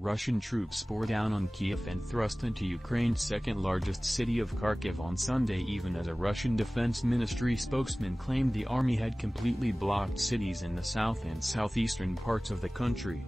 Russian troops bore down on Kiev and thrust into Ukraine's second-largest city of Kharkiv on Sunday even as a Russian Defense Ministry spokesman claimed the army had completely blocked cities in the south and southeastern parts of the country.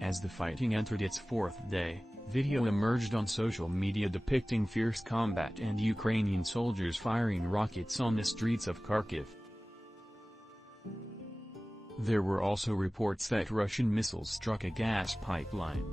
As the fighting entered its fourth day, video emerged on social media depicting fierce combat and Ukrainian soldiers firing rockets on the streets of Kharkiv. There were also reports that Russian missiles struck a gas pipeline.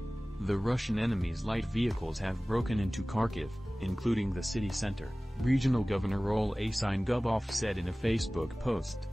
The Russian enemy's light vehicles have broken into Kharkiv, including the city center, Regional Governor Oleh Syniehubov said in a Facebook post.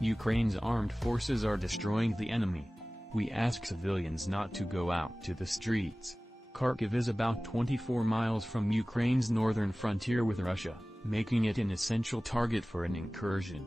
Ukraine's armed forces are destroying the enemy. We ask civilians not to go out to the streets. Kharkiv is about 24 miles from Ukraine's northern frontier with Russia, making it an essential target for an incursion.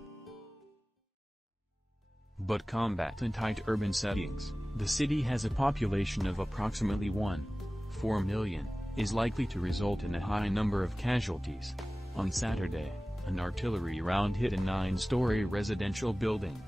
But combat in tight urban settings, the city has a population of approximately 1.4 million, is likely to result in a high number of casualties. On Saturday, an artillery round hit a nine-story residential building.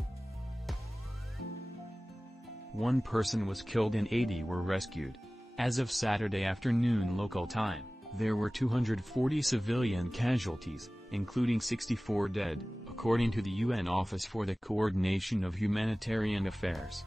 One person was killed and 80 were rescued. As of Saturday afternoon local time, there were 240 civilian casualties, including 64 dead, according to the UN Office for the Coordination of Humanitarian Affairs.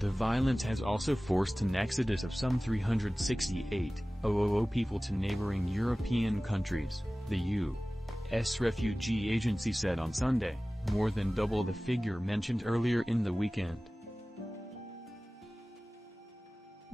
The violence has also forced an exodus of some 368,000 people to neighboring European countries, the U.S. Refugee Agency said on Sunday, more than double the figure mentioned earlier in the weekend.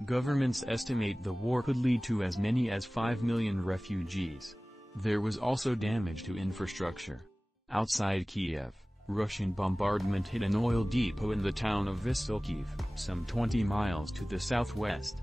Governments estimate the war could lead to as many as 5 million refugees. There was also damage to infrastructure. Outside Kiev, Russian bombardment hit an oil depot in the town of Vasilkiv, some 20 miles to the southwest.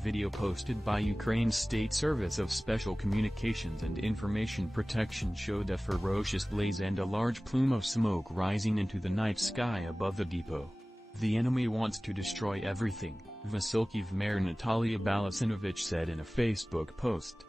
Video posted by Ukraine's State Service of Special Communications and Information Protection showed a ferocious blaze and a large plume of smoke rising into the night sky above the depot. The enemy wants to destroy everything, Vasilkiv Mayor Natalia Balasinovich said in a Facebook post.